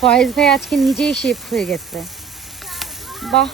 ফয়েজ ভাই আজকে নিজেই শেফ হয়ে গেছে। বাহ।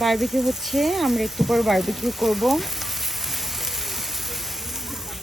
বারবিকিউ হচ্ছে, আমরা একটু পর বারবিকিউ করব।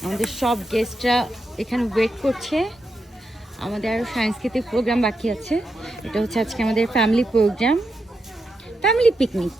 আমাদের সব গেস্টরা এখানে ওয়েট করছে। আমাদের আরও সাংস্কৃতিক প্রোগ্রাম বাকি আছে। এটা হচ্ছে আজকে আমাদের ফ্যামিলি প্রোগ্রাম ফ্যামিলি পিকনিক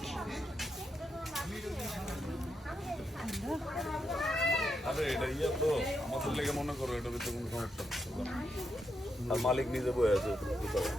আরে এটা তো আমাদের লেগে করো এটা ভিতরে কোনো সমস্যা নেই। আর মালিক নিজে বয়ে আছে ভিতরে।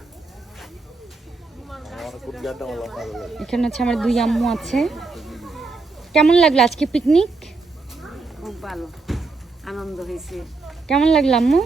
এখানে হচ্ছে আমার দুই আম্মু আছে। কেমন লাগল আজকে পিকনিক খুব ভালো। আনন্দ হয়েছে। কেমন লাগল আম্মু?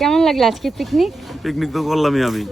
কেমন লাগল আজকে পিকনিক পিকনিক তো করলামই আমি।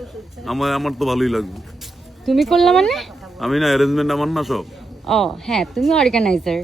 আমার আমার তো ভালোই লাগবে। তুমি করলা মানে? আমি না অ্যারেঞ্জমেন্ট আমার না সব। ও হ্যাঁ তুমি অর্গানাইজার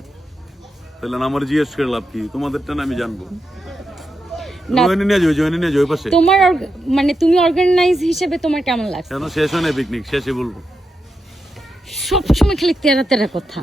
তাহলে আমার জিজ্ঞেস করে লাভ কি? তোমাদেরটা না আমি জানব। তোমার মানে তুমি অর্গানাইজ হিসেবে তোমার কেমন লাগছে? কেন শেষ হয় না পিকনিক শেষে বলব। সবসময় খালি তেরা তেরা কথা।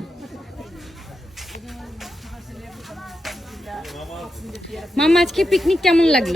মামা আজকে পিকনিক কেমন লাগল?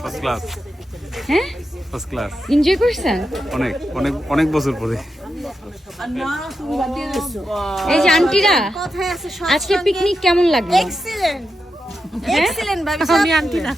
ফার্স্ট ক্লাস হ্যাঁ? ফার্স্ট ক্লাস এনজয় করছেন? অনেক অনেক অনেক বছর পরে। এই যে আন্টিরা আজকে পিকনিক কেমন লাগল? এক্সিলেন্ট হ্যাঁ? এক্সিলেন্ট ভাবি আমি আন্টি না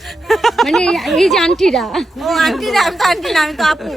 মানে এই- যে আন্টিরা। ও আন্টি না আমি তো আন্টি না আমি তো আপু।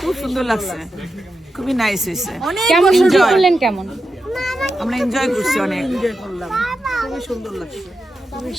খুব সুন্দর লাগছে। খুবই নাইস হয়েছে। অনেক কেমন এনজয় করলেন কেমন? আমরা এনজয় করছি অনেক।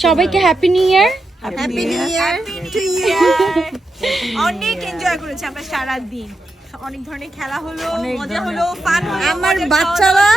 সবাইকে happy new year happy new year too অনেক এনজয় করেছি আমরা সারা দিন অনেক ধরনের খেলা হলো মজা হলো ফান হলো আমার বাচ্চারা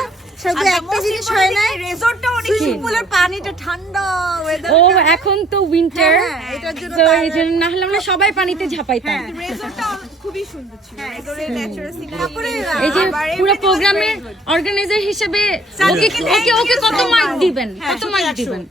শুধু একটা জিনিস হয় না রেজর্টটা অনেক সুন্দর। পানিটা ঠান্ডা ওয়েদার ও এখন তো উইন্টার হ্যাঁ, এটার জন্য তো এই জন্য না হলে আমরা সবাই পানিতে ঝাঁপাইতাম। রেজর্টটা খুবই সুন্দর ছিল। একেবারে ন্যাচারাল সিনারি এই যে পুরো প্রোগ্রামের অর্গানাইজার হিসেবে ওকে ওকে ওকে কত মার্ক দিবেন? কত মার্ক দিবেন?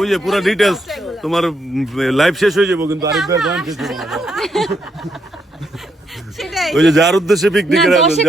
ওই যে পুরো ডিটেলস তোমার লাইফ শেষ হয়ে যাব কিন্তু আরেকবার গান শেষ। সেটাই। ওই যে যার উদ্দেশ্যে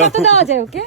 কত দেওয়া যায় ওকে?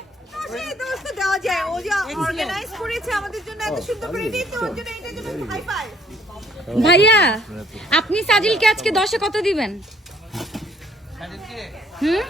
দেওয়া যায়। ও যে অর্গানাইজ করেছে আমাদের জন্য এত সুন্দর করে দিতে ওর জন্য এটার জন্য হাই ফাই ভাইয়া আপনি সাজিলকে আজকে দশে কত দিবেন? হুম?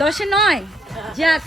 দশে নয়। যাক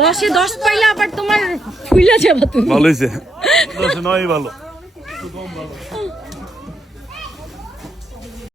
দশে দশ পাইলে আবার তোমার ফুইলা যাবা তুমি। ভালো হয়েছে। দশে নয় ভালো।